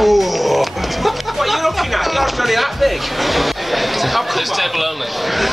What are you looking at? You're not really that big. Oh, come This table only.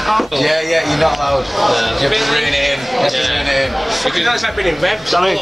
Oh. Yeah, yeah, you're not allowed. You have to Really? it in. You have to Yeah. it in. Because that's like being in webs. Danny.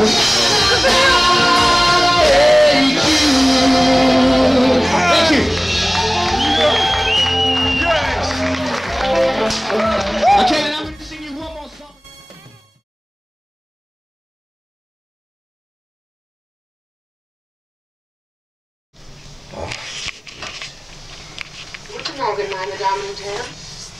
Oh,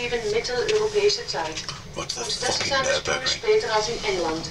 halb sieben mitteleuropäische Zeit. What's the Und das ist fucking eine bear Stunde burger? später als in England.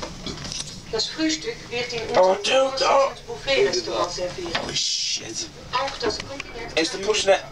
Das Frühstück wird in Oh, unserem dude, oh. Buffet-Restaurant serviert. Holy shit. Auch das Kontinent... It's the pushing it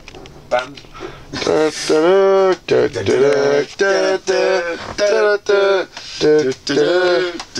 band.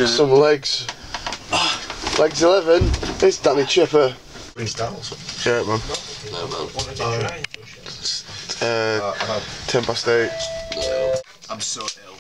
Some legs. Legs 11. It's Danny Chipper. Yeah, man. Uh, 10 past 8. I'm so ill.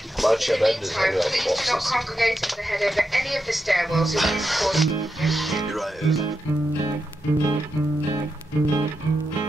In the meantime, please do not congregate at the head of any of the stairwells. It is cause... You're right.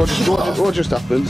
What just, what, what just happened?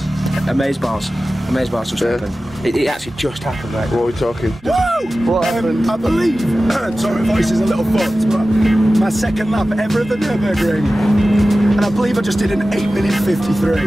Amaze bars. Amaze bars just yeah. happened. It, it, actually just happened, mate. What are we talking? Whoa! What um, happened? I believe, sorry, voice is a little fucked, but my second lap ever at the Nürburgring. And I believe I just did an 8 minute 53.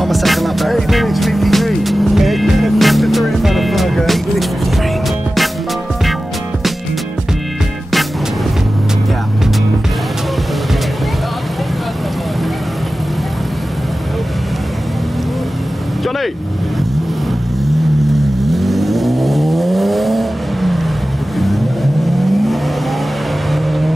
On my second lap ever. 8 minutes 53.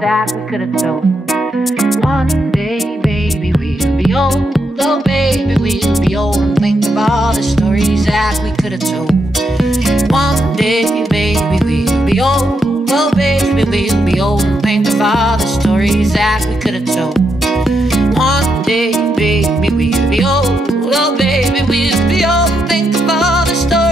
that we could have known. One day, baby, we'll be old. Oh, baby, we'll be old and think of all the stories that we could have told.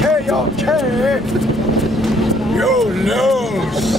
K-O-K! You lose!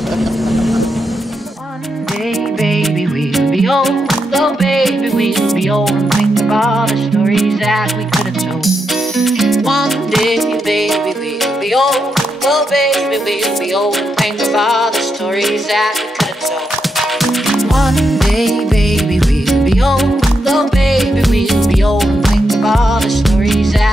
One day, baby, we'll be old. Oh, baby, we'll be old. And think of all the stories that we could have told. One day, baby, we'll be old. Oh, baby, we'll be old. And think of all the stories that we could have told. One day,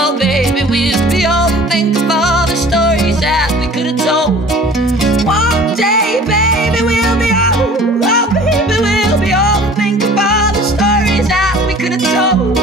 Oh, baby, we'll be old. Think of all the stories that we could have told. One day, baby, we'll be old. Oh, baby, we'll be old. Think of all the stories that we could have told.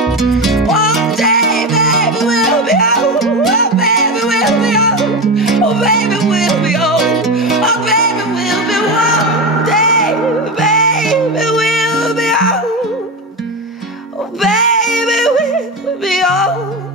One day, baby, we'll be old. Oh, baby, we'll be old. Oh, baby, we'll be old. Oh, baby, we'll be one day, baby, we'll be old. Oh, baby, we'll be old.